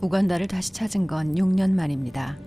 우간다를 다시 찾은 건 6년 만입니다.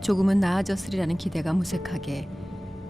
조금은 나아졌으리라는 기대가 무색하게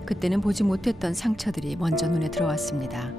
그때는 보지 못했던 상처들이 먼저 눈에 들어왔습니다.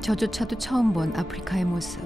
저조차도 처음 본 아프리카의 모습.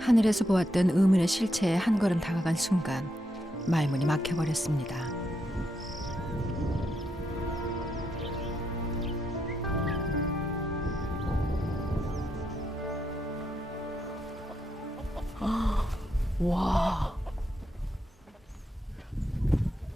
하늘에서 보았던 의문의 실체에 한 걸음 다가간 순간 말문이 막혀버렸습니다. 와.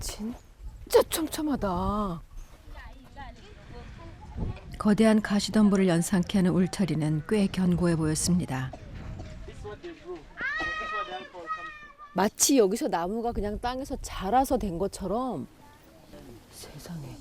진짜 촘촘하다. 거대한 가시덤불을 연상케 하는 울타리는 꽤 견고해 보였습니다. 마치 여기서 나무가 그냥 땅에서 자라서 된 것처럼 세상에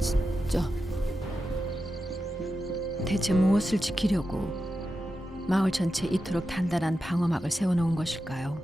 진짜 대체 무엇을 지키려고 마을 전체에 이토록 단단한 방어막을 세워놓은 것일까요?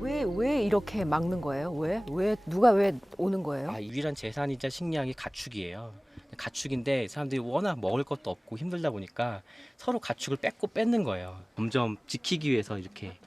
왜 왜 이렇게 막는 거예요? 왜? 왜 누가 왜 오는 거예요? 아, 유일한 재산이자 식량이 가축이에요. 가축인데 사람들이 워낙 먹을 것도 없고 힘들다 보니까 서로 가축을 뺏고 뺏는 거예요. 점점 지키기 위해서 이렇게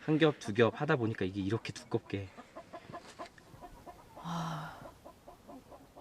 한 겹 두 겹 하다 보니까 이게 이렇게 두껍게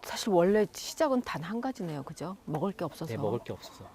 사실 원래 시작은 단 한 가지네요. 그죠? 먹을 게 없어서. 내 먹을 게 없어서.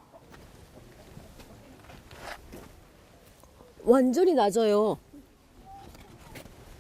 완전히 낮아요.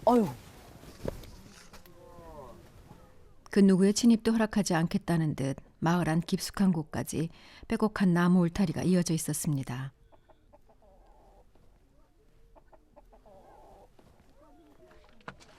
어휴. 그 누구의 침입도 허락하지 않겠다는 듯 마을 안 깊숙한 곳까지 빼곡한 나무 울타리가 이어져 있었습니다.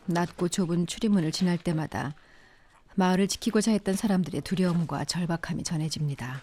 낮고 좁은 출입문을 지날 때마다 마을을 지키고자 했던 사람들의 두려움과 절박함이 전해집니다.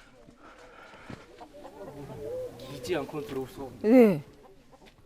기지 않고는 들어올 수 없는. 네.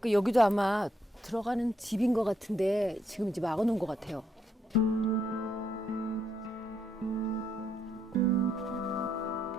그 여기도 아마 들어가는 집인 것 같은데 지금 이제 막아놓은 것 같아요.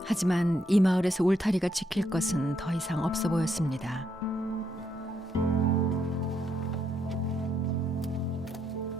하지만 이 마을에서 울타리가 지킬 것은 더 이상 없어 보였습니다.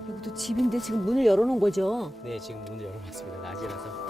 여기도 집인데 지금 문을 열어놓은 거죠. 네, 지금 문을 열어놨습니다. 낮이라서.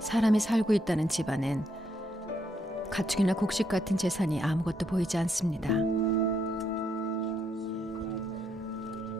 사람이 살고 있다는 집안엔 가축이나 곡식 같은 재산이 아무것도 보이지 않습니다.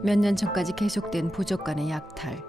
몇 년 전까지 계속된 부족 간의 약탈,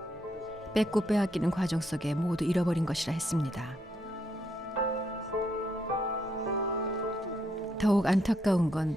뺏고 빼앗기는 과정 속에 모두 잃어버린 것이라 했습니다. 더욱 안타까운 건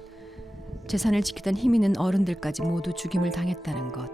재산을 지키던 힘 있는 어른들까지 모두 죽임을 당했다는 것.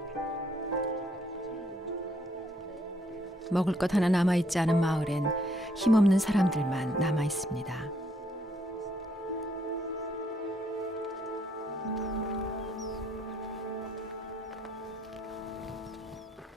먹을 것 하나 남아 있지 않은 마을엔 힘없는 사람들만 남아 있습니다.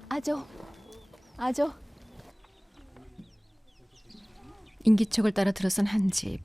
아죠. 아죠. 인기척을 따라 들어선 한 집.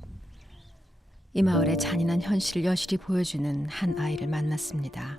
이 마을의 잔인한 현실을 여실히 보여주는 한 아이를 만났습니다.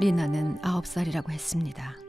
리나는 아홉 살이라고 했습니다.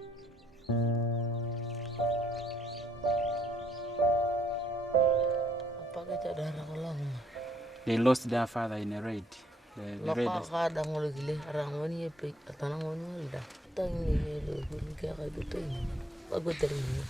They lost their father in a raid. The, the raiders. Nakakadang mo lagi arang mo niya pe atanang mo niya da. Tang ni lo gulu kaya ka gusto yun. Pagod rin mo.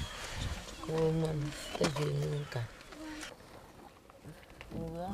Kung man tayo yun ka. 뭐야?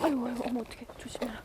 아이고 아이고 어머 어떡해 조심해라.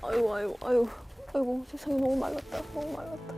아이고 아이고 아이고 아이고 세상에 너무 말랐다. 너무 말랐다.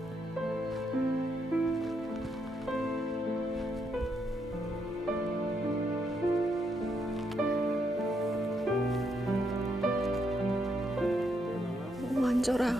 만져라.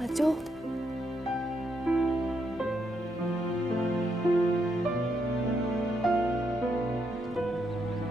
아죠?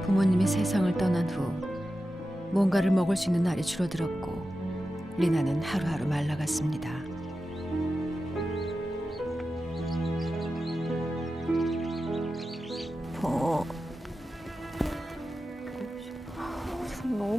부모님이 세상을 떠난 후 뭔가를 먹을 수 있는 날이 줄어들었고 리나는 하루하루 말라갔습니다. 어.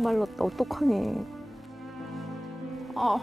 말랐다. 어떡하니? 아.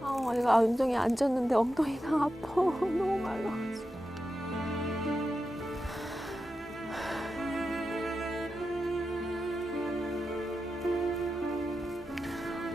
아, 얘가 안정에 앉았는데 엉덩이가 아파. 너무 말라가지고.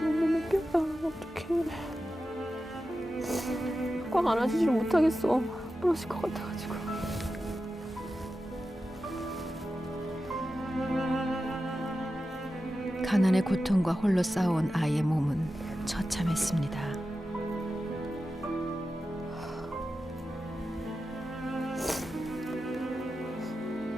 너무 껴요. 어떡해. 꽉 안아주지를 못하겠어. 부러질 것 같아가지고. 가난의 고통과 홀로 싸워온 아이의 몸은 처참했습니다.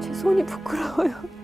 제 손이 부끄러워요.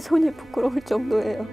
제 손이 부끄러울 정도예요.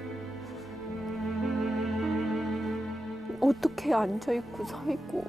어떻게 앉아 있고 서 있고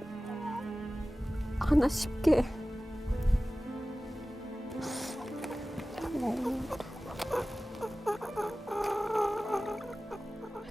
하나 쉽게.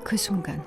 그 순간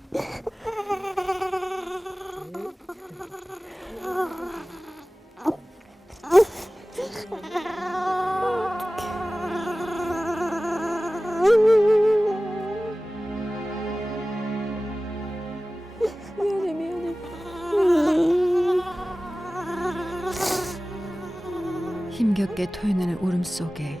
힘겹게 토해내는 울음 속에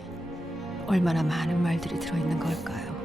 얼마나 많은 말들이 들어있는 걸까요?